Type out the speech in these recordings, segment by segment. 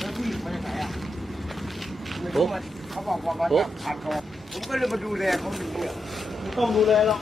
แล้วผู้หญิงมานอะไม่รู้เขาบอกว่ามันจะกพันทอผมก็เลยมาดูแลเขาดูเนี่ยต้องดูแลหรอก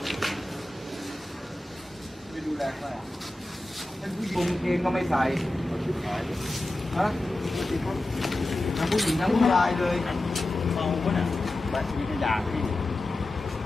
ไม่ดูแลใครอะเป็นผู้หญิงเองก็ไม่ใส่ฮะทั้งผู้หญิงทั้งผู้ชายเลยเมาปะเนี่ยมาชีวิตยาพี่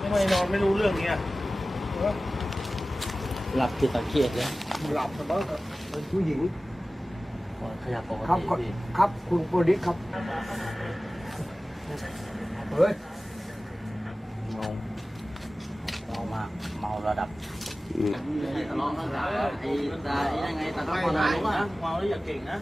ทำไมนอนไม่รู้เรื่องเนี้ยหลับคือสังเกตเลยหลับแต่ว่าเป็นผู้หญิง ขยับปกครับติครับพี่ครับคุณโปรดิสครับเฮ้ยเมาเมามากเมาระดับลองตั้งแต่ไอ้ตาไอ้ยังไงตาตะคอนอะไรวะนะเมาแล้วอย่าเก่งนะ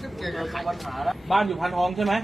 จะเก่งเจกัอบใครปัญหาแล้วบ้านอยู่พันทองใช่ไหม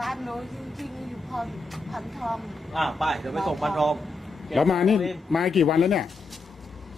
บ้านหนูจริงๆอยู่พันพันทองอ่าไปเดี๋ยวไปส่งพันทองแล้วมานี่มากี่วันแล้วเนี่ย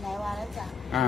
หลายวันแล้วจ้ะอ่า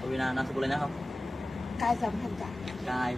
ปวีนานามสกุลเลยนะครับ กายสัมพันธ์จ้ะกาย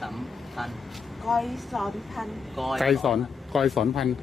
สัมพันธ์กอยสอนพันธ์กอยไกรสอนกอยสอนพันธุ์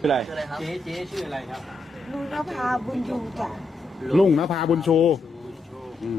ชื่ออะไรชื่ออะไรครับเจ๊เจ๊ชื่ออะไรครับลุงนภาบุญยูจ้ะลุงนภาบุญชูอืม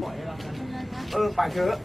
เออไปเถอะ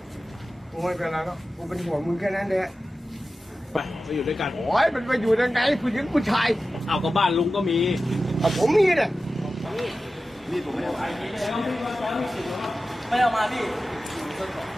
กูไม่เป็นไรหรอกกูเป็นห่วงมึงแค่นั้นแหละไปไปอยู่ด้วยกันโอ้ยมันไปอยู่ยังไงผู้หญิงผู้ชายเอาก็บ้านลุงก็มีเอาผมมีเนี่ย ไม่เอามาพี่ สวัส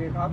ดีครับ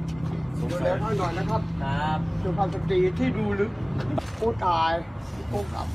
ดูแลเขาหน่อยนะครับ ครับสุภาพสตรีที่ดูลึกโอ้ตายโอ้กลับ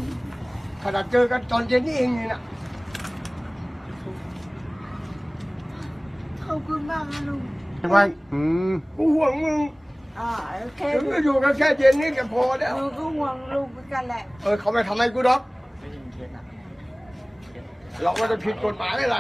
ขนาดเจอกันตอนเย็นนี่เองนี่นะขอบคุณมากนะลุงว่าอืมกูห่วงมึงอ่าโอเคถึงจะอยู่กันแค่เย็นนี่ก็พอแล้วหนูก็ห่วงลุงเหมือนกันแหละ เออเขาไม่ทำให้กูหรอกไม่ใช่เคสหนักเราก็จะผิดกฎหมายอะไร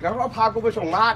แล้วก็พากูไปส่งบ้าน